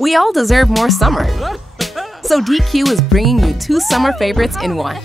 We all deserve more summer. So DQ is bringing you two summer favorites in one.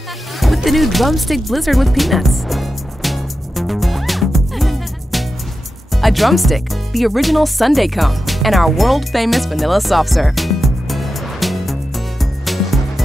With the new Drumstick Blizzard with peanuts. A drumstick, the original sundae cone, and our world famous vanilla soft serve.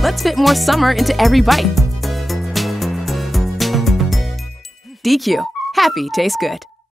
Let's fit more summer into every bite. DQ. Happy tastes good.